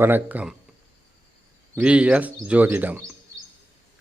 வணக்கம். விஎஸ் ஜோதிடம்.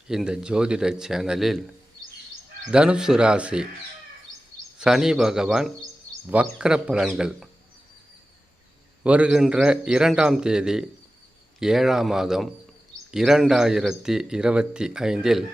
இந்த ஜோதிட சேனலில் தனுசு ராசி சனி பகவான் வக்ர பலன்கள். வருகின்ற இரண்டாம் தேதி ஏழாம் மாதம் இரண்டாயிரத்தி இருபத்தி ஐந்தில்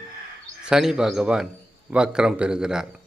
சனி பகவான் வக்ரம் பெறுகிறார்.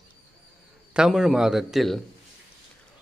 தமிழ் மாதத்தில்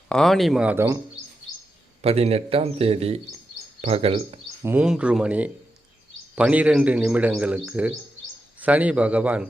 ஆனி மாதம் பதினெட்டாம் தேதி பகல் மூன்று மணி பனிரெண்டு நிமிடங்களுக்கு சனி பகவான்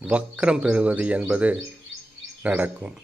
வக்ரம் பெறுவது என்பது நடக்கும்.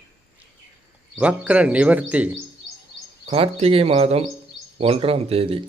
வக்ர நிவர்த்தி கார்த்திகை மாதம் ஒன்றாம் தேதி.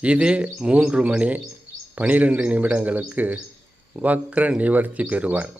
இதே மூன்று மணி பனிரெண்டு நிமிடங்களுக்கு வக்ர நிவர்த்தி பெறுவார்.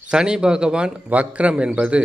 சனி பகவான் வக்ரம் என்பது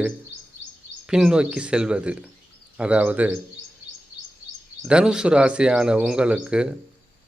பின்னோக்கி செல்வது அதாவது தனுசு ராசியான உங்களுக்கு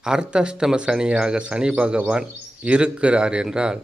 அர்த்தாஷ்டம சனியாக சனி பகவான் இருக்கிறார் என்றால்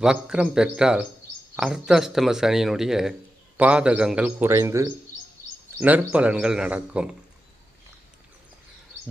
வக்ரம் பெற்றால் அர்த்தாஷ்டம சனியினுடைய பாதகங்கள் குறைந்து நற்பலன்கள் நடக்கும்.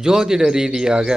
ஜோதிட ரீதியாக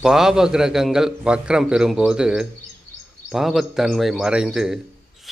பாவ கிரகங்கள் வக்ரம் பெறும்போது பாவத்தன்மை மறைந்து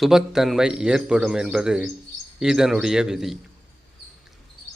சுபத்தன்மை ஏற்படும் என்பது இதனுடைய விதி.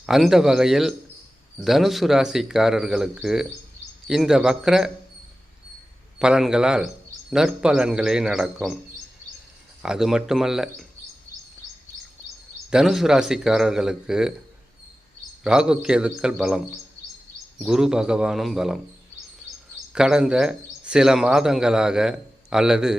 அந்த வகையில் தனுசு ராசிக்காரர்களுக்கு இந்த வக்ர பலன்களால் நற்பலன்களே நடக்கும். அது மட்டுமல்ல தனுசு ராசிக்காரர்களுக்கு ராகுகேதுக்கள் பலம் குரு பகவானும் பலம். கடந்த சில மாதங்களாக அல்லது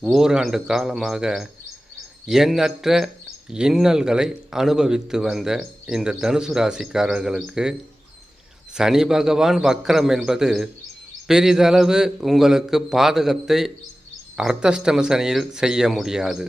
ஓராண்டு காலமாக எண்ணற்ற இன்னல்களை அனுபவித்து வந்த இந்த தனுசு ராசிக்காரர்களுக்கு சனி பகவான் வக்ரம் என்பது பெரிதளவு உங்களுக்கு பாதகத்தை அர்த்தஷ்டம சனியில் செய்ய முடியாது.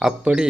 அப்படி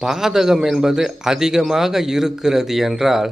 பாதகம் என்பது அதிகமாக இருக்கிறது என்றால்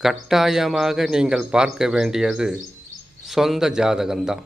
கட்டாயமாக நீங்கள் பார்க்க வேண்டியது சொந்த ஜாதகம்தான்.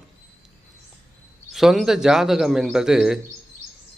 சொந்த ஜாதகம் என்பது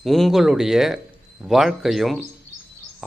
உங்களுடைய வாழ்க்கையும்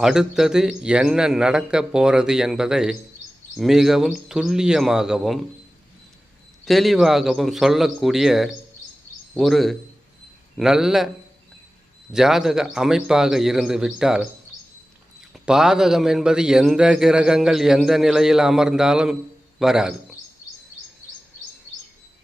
அடுத்தது என்ன நடக்க போகிறது என்பதை மிகவும் துல்லியமாகவும் தெளிவாகவும் சொல்லக்கூடிய ஒரு நல்ல ஜாதக அமைப்பாக இருந்துவிட்டால் பாதகம் என்பது எந்த கிரகங்கள் எந்த நிலையில் அமர்ந்தாலும் வராது.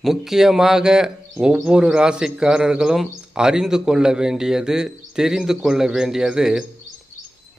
முக்கியமாக ஒவ்வொரு ராசிக்காரர்களும் அறிந்து கொள்ள வேண்டியது தெரிந்து கொள்ள வேண்டியது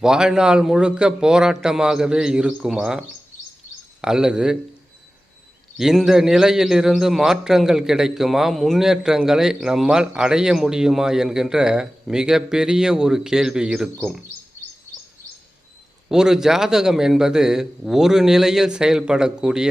வாழ்நாள் முழுக்க போராட்டமாகவே இருக்குமா? அல்லது இந்த நிலையிலிருந்து மாற்றங்கள் கிடைக்குமா முன்னேற்றங்களை நம்மால் அடைய முடியுமா என்கின்ற மிகப்பெரிய ஒரு கேள்வி இருக்கும். ஒரு ஜாதகம் என்பது ஒரு நிலையில் செயல்படக்கூடிய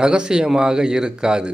ரகசியமாக இருக்காது.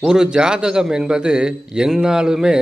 ஒரு ஜாதகம் என்பது என்னாலுமே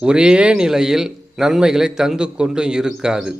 ஒரே நிலையில் நன்மைகளை தந்து கொண்டும் இருக்காது.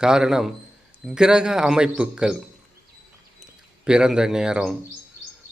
காரணம் கிரக அமைப்புகள். பிறந்த நேரம்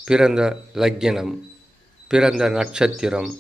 பிறந்த லக்கினம் பிறந்த நட்சத்திரம்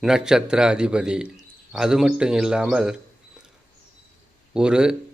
நட்சத்திர அதிபதி. அது மட்டும் இல்லாமல் ஒரு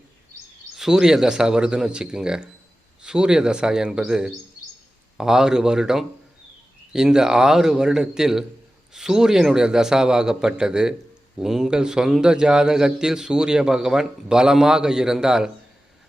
சூரிய தசா வருதுன்னு வச்சுக்கோங்க. சூரிய தசா என்பது ஆறு வருடம். இந்த ஆறு வருடத்தில் சூரியனுடைய தசாவாகப்பட்டது. உங்கள் சொந்த ஜாதகத்தில் சூரிய பகவான் பலமாக இருந்தால்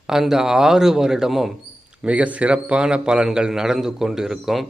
அந்த ஆறு வருடமும் மிக சிறப்பான பலன்கள் நடந்து கொண்டு இருக்கும்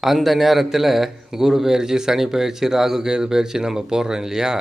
அந்த நேரத்தில் குரு பயிற்சி சனி பயிற்சி ராகு கேது பயிற்சி நம்ம போடுறோம் இல்லையா?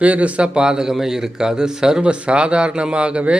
பெருசாக பாதகமே இருக்காது. சர்வ சாதாரணமாகவே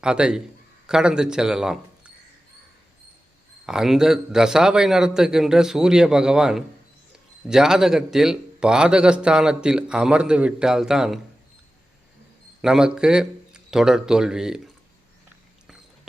அதை கடந்து செல்லலாம். அந்த தசாவை நடத்துகின்ற சூரிய பகவான் ஜாதகத்தில் பாதகஸ்தானத்தில் அமர்ந்து விட்டால்தான் நமக்கு தொடர் தோல்வி.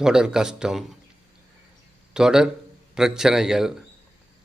தொடர் கஷ்டம் தொடர் பிரச்சனைகள்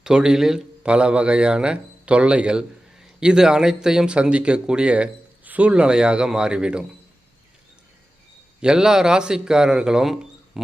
தொழிலில் பல வகையான தொல்லைகள் இது அனைத்தையும் சந்திக்கக்கூடிய சூழ்நிலையாக மாறிவிடும். எல்லா ராசிக்காரர்களும்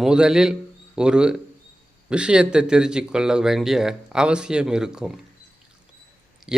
முதலில் ஒரு விஷயத்தை தெரிஞ்சு கொள்ள வேண்டிய அவசியம் இருக்கும்.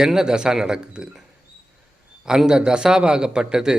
என்ன தசா நடக்குது? அந்த தசாவாகப்பட்டது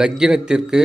லக்கினத்திற்கு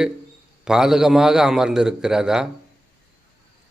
பாதகமாக அமர்ந்திருக்கிறதா?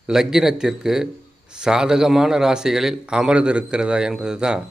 லக்கினத்திற்கு சாதகமான ராசிகளில் அமர்ந்திருக்கிறதா என்பது தான்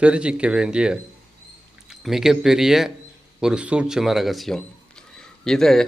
தெரிஞ்சிக்க வேண்டிய மிகப்பெரிய ஒரு சூட்சும ரகசியம். இதை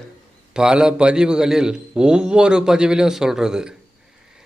பல பதிவுகளில் ஒவ்வொரு பதிவிலையும் சொல்கிறது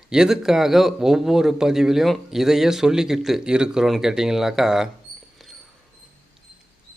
எதுக்காக ஒவ்வொரு பதிவிலையும் இதையே சொல்லிக்கிட்டு இருக்கிறோன்னு கேட்டிங்கனாக்கா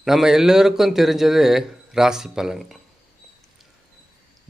நம்ம எல்லோருக்கும் தெரிஞ்சது ராசி பலன்.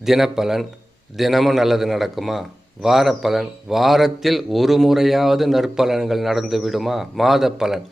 தினப்பலன் தினமும் நல்லது நடக்குமா? வார பலன் வாரத்தில் ஒரு முறையாவது நற்பலன்கள் நடந்து விடுமா? மாத பலன்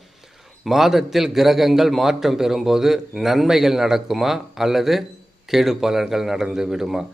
மாதத்தில் கிரகங்கள் மாற்றம் பெறும்போது நன்மைகள் நடக்குமா? அல்லது கெடு பலன்கள் நடந்து விடுமா?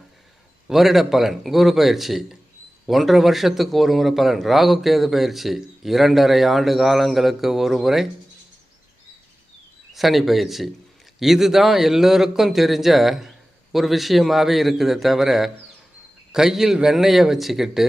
வருட பலன் குரு பயிற்சி. ஒன்றரை வருஷத்துக்கு ஒரு முறை பலன் ராகு கேது பயிற்சி. இரண்டரை ஆண்டு காலங்களுக்கு ஒரு முறை சனி பயிற்சி. இதுதான் எல்லோருக்கும் தெரிஞ்ச ஒரு விஷயமாகவே இருக்குதே தவிர கையில் வெண்ணெயை வச்சுக்கிட்டு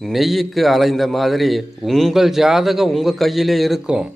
நெய்யுக்கு அலைந்த மாதிரி உங்கள் ஜாதகம் உங்கள் கையிலே இருக்கும்.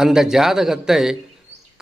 அந்த ஜாதகத்தை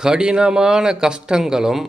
கடினமான கஷ்டங்களும்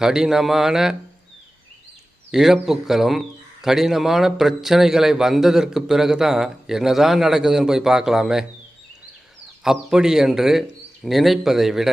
கடினமான இழப்புகளும் கடினமான பிரச்சனைகளை வந்ததற்கு பிறகு தான் என்னதான் நடக்குதுன்னு போய் பார்க்கலாமே. அப்படி என்று நினைப்பதை விட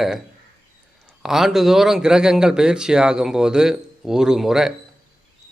ஆண்டுதோறும் கிரகங்கள் பயிற்சி ஆகும்போது ஒரு முறை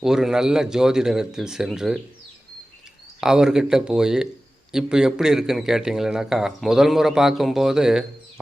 ஒரு நல்ல ஜோதிடரத்தில் சென்று அவர்கிட்ட போய் இப்போ எப்படி இருக்குன்னு கேட்டிங்களேனாக்கா முதல் முறை பார்க்கும்போது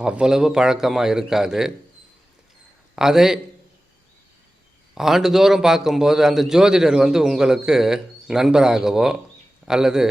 அவ்வளவு பழக்கமாக இருக்காது. அதை ஆண்டுதோறும் பார்க்கும்போது அந்த ஜோதிடர் வந்து உங்களுக்கு நண்பராகவோ அல்லது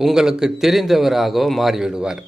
உங்களுக்கு தெரிந்தவராகவோ மாறிவிடுவார்.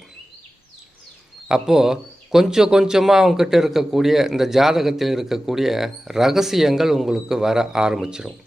அப்போது கொஞ்சம் கொஞ்சமாக அவங்ககிட்ட இருக்கக்கூடிய இந்த ஜாதகத்தில் இருக்கக்கூடிய ரகசியங்கள் உங்களுக்கு வர ஆரம்பிச்சிடும்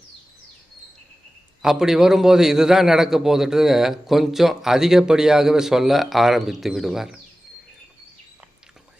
அப்படி வரும்போது இதுதான் நடக்க போதுட்டு கொஞ்சம் அதிகப்படியாகவே சொல்ல ஆரம்பித்து விடுவார்.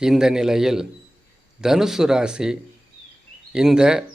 இந்த நிலையில் தனுசு ராசி இந்த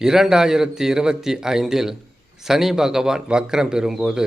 இரண்டாயிரத்தி இருபத்தி ஐந்தில் சனி பகவான் வக்ரம் பெறும்போது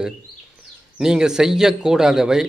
நீங்கள் செய்யக்கூடாதவை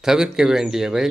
தவிர்க்க வேண்டியவை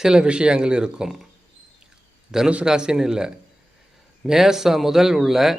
சில விஷயங்கள் இருக்கும். தனுசு ராசின்னு இல்லை. மேசம் முதல் உள்ள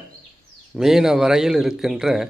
மீன வரையில் இருக்கின்ற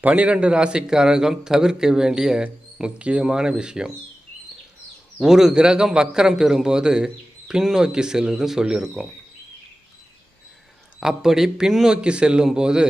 பனிரெண்டு ராசிக்காரர்களும் தவிர்க்க வேண்டிய முக்கியமான விஷயம். ஒரு கிரகம் வக்கரம் பெறும்போது பின்னோக்கி செல்லுதுன்னு சொல்லியிருக்கோம். அப்படி பின்னோக்கி செல்லும்போது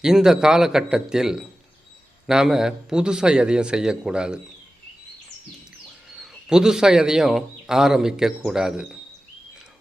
இந்த காலகட்டத்தில் நாம் புதுசாக எதையும் செய்யக்கூடாது. புதுசாக எதையும் ஆரம்பிக்கக்கூடாது.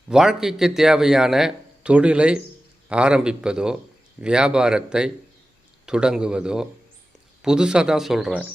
வாழ்க்கைக்கு தேவையான தொழிலை ஆரம்பிப்பதோ வியாபாரத்தை தொடங்குவதோ புதுசாக தான் சொல்கிறேன்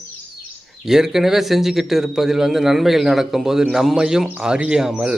ஏற்கனவே செஞ்சுக்கிட்டு இருப்பதில் வந்து நன்மைகள் நடக்கும்போது நம்மையும் அறியாமல்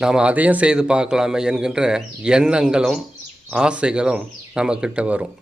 நாம் அதையும் செய்து பார்க்கலாமே என்கின்ற எண்ணங்களும் ஆசைகளும் நம்மக்கிட்ட வரும்.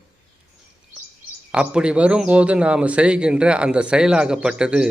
அப்படி வரும்போது நாம் செய்கின்ற அந்த செயலாகப்பட்டது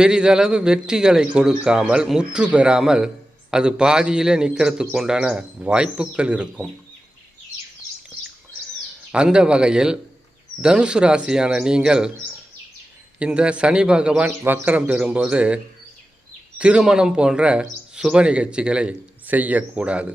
பெரிதளவு வெற்றிகளை கொடுக்காமல் முற்று பெறாமல் அது பாதியிலே நிற்கிறதுக்கு உண்டான வாய்ப்புகள் இருக்கும். அந்த வகையில் தனுசு ராசியான நீங்கள் இந்த சனி பகவான் வக்கரம் பெறும்போது திருமணம் போன்ற சுப நிகழ்ச்சிகளை செய்யக்கூடாது.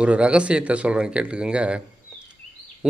ஒரு ரகசியத்தை சொல்கிறேன் கேட்டுக்கோங்க.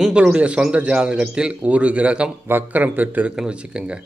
உங்களுடைய சொந்த ஜாதகத்தில் ஒரு கிரகம் வக்கரம் பெற்றிருக்குன்னு வச்சுக்கோங்க.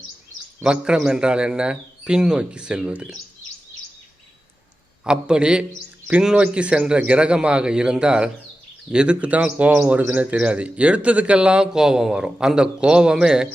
வக்ரம் என்றால் என்ன? பின்னோக்கி செல்வது. அப்படி பின்னோக்கி சென்ற கிரகமாக இருந்தால் எதுக்கு தான் கோபம் வருதுன்னே தெரியாது. எடுத்ததுக்கெல்லாம் கோபம் வரும். அந்த கோபமே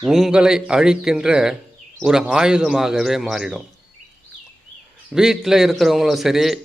உங்களை அழிக்கின்ற ஒரு ஆயுதமாகவே மாறிடும். வீட்டில் இருக்கிறவங்களும் சரி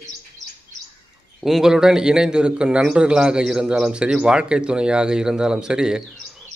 உங்களுடன் இணைந்து இருக்கும் நண்பர்களாக இருந்தாலும் சரி வாழ்க்கை துணையாக இருந்தாலும் சரி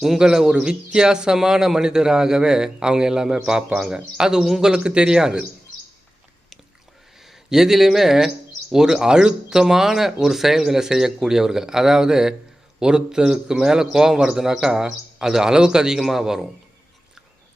உங்களை ஒரு வித்தியாசமான மனிதராகவே அவங்க எல்லாமே பார்ப்பாங்க. அது உங்களுக்கு தெரியாது. எதிலுமே ஒரு அழுத்தமான ஒரு செயல்களை செய்யக்கூடியவர்கள் அதாவது ஒருத்தருக்கு மேலே கோபம் வருதுனாக்கா அது அளவுக்கு அதிகமாக வரும்.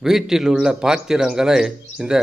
வீட்டில் உள்ள பாத்திரங்களை இந்த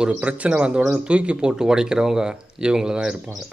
ஒரு பிரச்சனை வந்த உடனே தூக்கி போட்டு உடைக்கிறவங்க இவங்கள தான் இருப்பாங்க.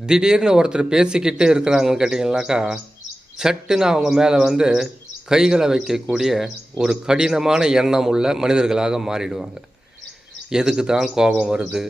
திடீர்னு ஒருத்தர் பேசிக்கிட்டே இருக்கிறாங்கன்னு கேட்டிங்கனாக்கா சட்டுன்னு அவங்க மேலே வந்து கைகளை வைக்கக்கூடிய ஒரு கடினமான எண்ணம் உள்ள மனிதர்களாக மாறிடுவாங்க. எதுக்கு தான் கோபம் வருது?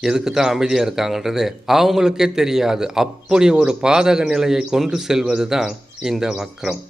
எதுக்கு தான் அமைதியாக இருக்காங்கன்றது அவங்களுக்கே தெரியாது. அப்படி ஒரு பாதக நிலையை கொண்டு செல்வது தான் இந்த வக்ரம்.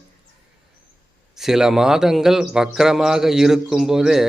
சில மாதங்கள் வக்கரமாக இருக்கும்போதே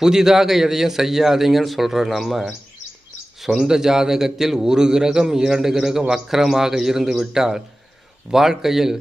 புதிதாக எதையும் செய்யாதீங்கன்னு சொல்கிற நம்ம சொந்த ஜாதகத்தில் ஒரு கிரகம் இரண்டு கிரகம் வக்கரமாக இருந்துவிட்டால் வாழ்க்கையில்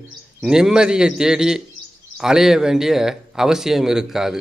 நிம்மதியை தேடி அலைய வேண்டிய அவசியம் இருக்காது.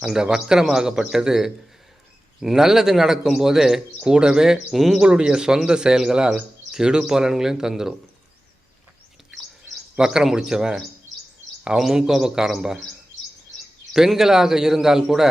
அந்த வக்கரமாகப்பட்டது நல்லது நடக்கும்போதே கூடவே உங்களுடைய சொந்த செயல்களால் கெடு பலன்களையும் தந்துடும் வக்கரம் முடித்தவன் அவன் முன்கோபக்காரன்பா பெண்களாக இருந்தால் கூட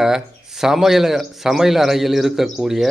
சமையல சமையல் அறையில் இருக்கக்கூடிய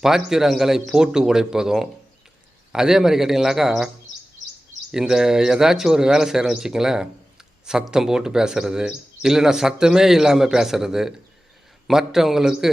பாத்திரங்களை போட்டு உடைப்பதும் அதே மாதிரி கேட்டிங்கனாக்கா இந்த ஏதாச்சும் ஒரு வேலை செய்கிறோம் வச்சுங்களேன் சத்தம் போட்டு பேசுறது இல்லைன்னா சத்தமே இல்லாமல் பேசுறது மற்றவங்களுக்கு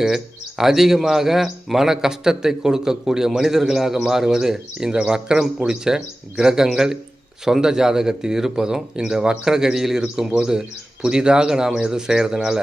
அதிகமாக மன கஷ்டத்தை கொடுக்கக்கூடிய மனிதர்களாக மாறுவது இந்த வக்கரம் பிடிச்ச கிரகங்கள் சொந்த ஜாதகத்தில் இருப்பதும் இந்த வக்கரகதியில் இருக்கும்போது புதிதாக நாம் எதுவும் செய்கிறதுனால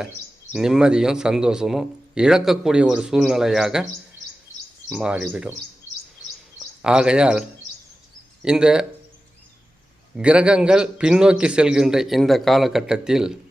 நிம்மதியும் சந்தோஷமும் இழக்கக்கூடிய ஒரு சூழ்நிலையாக மாறிவிடும். ஆகையால் இந்த கிரகங்கள் பின்னோக்கி செல்கின்ற இந்த காலகட்டத்தில்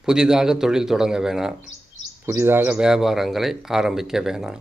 புதிதாக தொழில் தொடங்க வேணாம். புதிதாக வியாபாரங்களை ஆரம்பிக்க வேணாம்.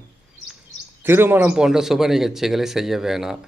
திருமணம் போன்ற சுப நிகழ்ச்சிகளை செய்ய வேணாம்.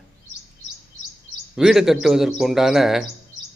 வீடு கட்டுவதற்குண்டான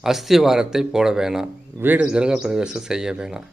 அஸ்திவாரத்தை போட வேணாம். வீடு கிரக பிரவேசம் செய்ய வேணாம்.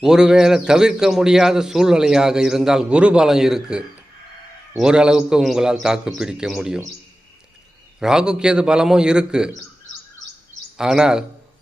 ஒருவேளை தவிர்க்க முடியாத சூழ்நிலையாக இருந்தால் குருபலம் இருக்குது ஓரளவுக்கு உங்களால் தாக்கு பிடிக்க முடியும். ராகு கேது பலமும் இருக்குது ஆனால்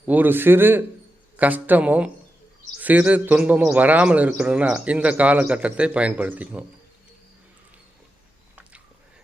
ஒரு சிறு கஷ்டமும் சிறு துன்பமும் வராமல் இருக்கணும்னா இந்த காலகட்டத்தை பயன்படுத்திக்கணும்.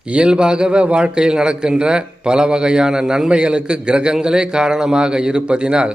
இயல்பாகவே வாழ்க்கையில் நடக்கின்ற பல வகையான நன்மைகளுக்கு கிரகங்களே காரணமாக இருப்பதினால்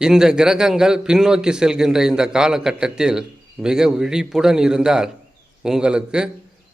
இந்த கிரகங்கள் பின்னோக்கி செல்கின்ற இந்த காலகட்டத்தில் மிக விழிப்புடன் இருந்தால் உங்களுக்கு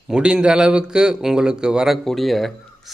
முடிந்த அளவுக்கு உங்களுக்கு வரக்கூடிய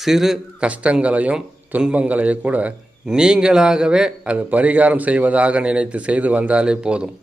சிறு கஷ்டங்களையும் துன்பங்களையும் கூட நீங்களாகவே அது பரிகாரம் செய்வதாக நினைத்து செய்து வந்தாலே போதும்.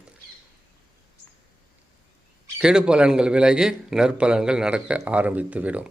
கெடு பலன்கள் விலகி நற்பலன்கள் நடக்க ஆரம்பித்துவிடும்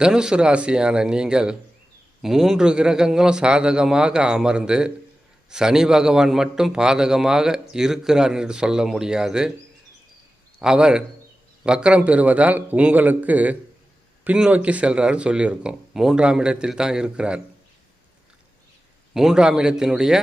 தனுசு ராசியான நீங்கள் மூன்று கிரகங்களும் சாதகமாக அமர்ந்து சனி பகவான் மட்டும் பாதகமாக இருக்கிறார் என்று சொல்ல முடியாது. அவர் வக்கரம் பெறுவதால் உங்களுக்கு பின்னோக்கி செல்கிறார்னு சொல்லியிருக்கோம். மூன்றாம் இடத்தில் தான் இருக்கிறார். மூன்றாம் இடத்தினுடைய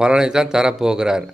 பலனை தான் தரப்போகிறார்.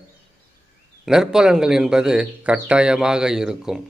நற்பலன்கள் என்பது கட்டாயமாக இருக்கும்.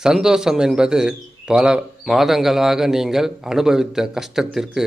சந்தோஷம் என்பது பல மாதங்களாக நீங்கள் அனுபவித்த கஷ்டத்திற்கு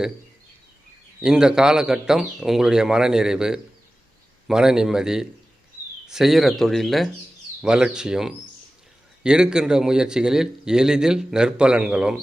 இந்த காலகட்டம் உங்களுடைய மனநிறைவு மன நிம்மதி செய்கிற தொழிலில் வளர்ச்சியும் எடுக்கின்ற முயற்சிகளில் எளிதில் நற்பலன்களும்.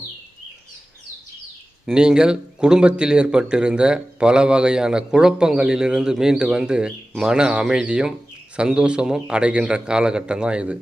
நீங்கள் குடும்பத்தில் ஏற்பட்டிருந்த பல வகையான குழப்பங்களிலிருந்து மீண்டு வந்து மன அமைதியும் சந்தோஷமும் அடைகின்ற காலகட்டம் தான் இது.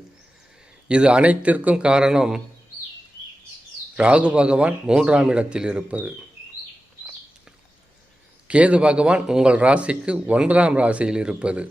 இது அனைத்திற்கும் காரணம் ராகு பகவான் மூன்றாம் இடத்தில் இருப்பது. கேது பகவான் உங்கள் ராசிக்கு ஒன்பதாம் ராசியில் இருப்பது.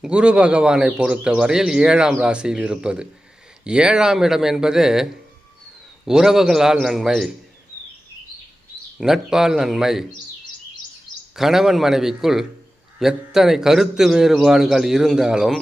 குரு பகவானை பொறுத்த வரையில் ஏழாம் ராசியில் இருப்பது. ஏழாம் இடம் என்பது உறவுகளால் நன்மை நட்பால் நன்மை. கணவன் மனைவிக்குள் எத்தனை கருத்து வேறுபாடுகள் இருந்தாலும்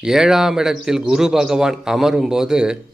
ஏழாம் இடத்தில் குரு பகவான் அமரும்போது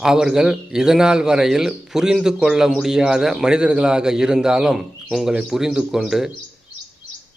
அவர்கள் இதனால் வரையில் புரிந்து கொள்ள முடியாத மனிதர்களாக இருந்தாலும் உங்களை புரிந்து கொண்டு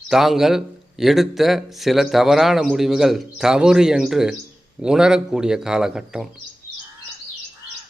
தாங்கள் எடுத்த சில தவறான முடிவுகள் தவறு என்று உணரக்கூடிய காலகட்டம்.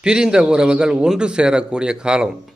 பிரிந்த உறவுகள் ஒன்று சேரக்கூடிய காலம்.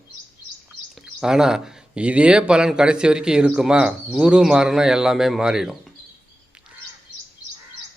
ஆனால் இதே பலன் கடைசி வரைக்கும் இருக்குமா? குரு மாறினா எல்லாமே மாறிடும்.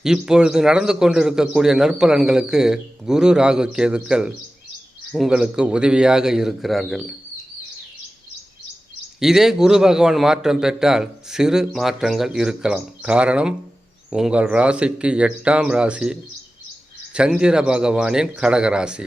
இப்பொழுது நடந்து கொண்டிருக்கக்கூடிய நற்பலன்களுக்கு குரு ராகு கேதுக்கள் உங்களுக்கு உதவியாக இருக்கிறார்கள். இதே குரு பகவான் மாற்றம் பெற்றால் சிறு மாற்றங்கள் இருக்கலாம். காரணம் உங்கள் ராசிக்கு எட்டாம் ராசி சந்திர பகவானின் கடகராசி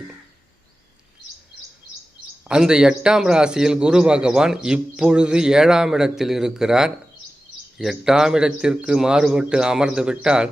அந்த எட்டாம் ராசியில் குரு பகவான் இப்பொழுது ஏழாம் இடத்தில் இருக்கிறார். எட்டாம் இடத்திற்கு மாறுபட்டு அமர்ந்துவிட்டால்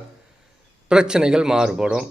பிரச்சனைகள் மாறுபடும்.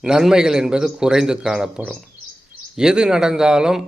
நன்மைகள் என்பது குறைந்து காணப்படும். எது நடந்தாலும்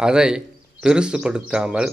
அதை பெருசுபடுத்தாமல்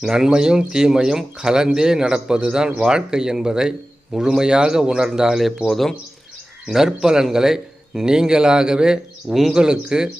நன்மையும் தீமையும் கலந்தே நடப்பதுதான் வாழ்க்கை என்பதை முழுமையாக உணர்ந்தாலே போதும். நற்பலன்களை நீங்களாகவே உங்களுக்கு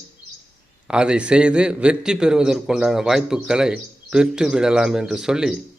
அதை செய்து வெற்றி பெறுவதற்குண்டான வாய்ப்புகளை பெற்றுவிடலாம் என்று சொல்லி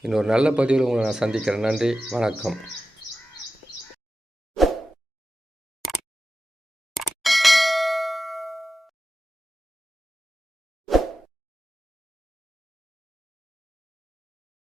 இன்னொரு நல்ல பதிவில் உங்களை நான் சந்திக்கிறேன். நன்றி வணக்கம்.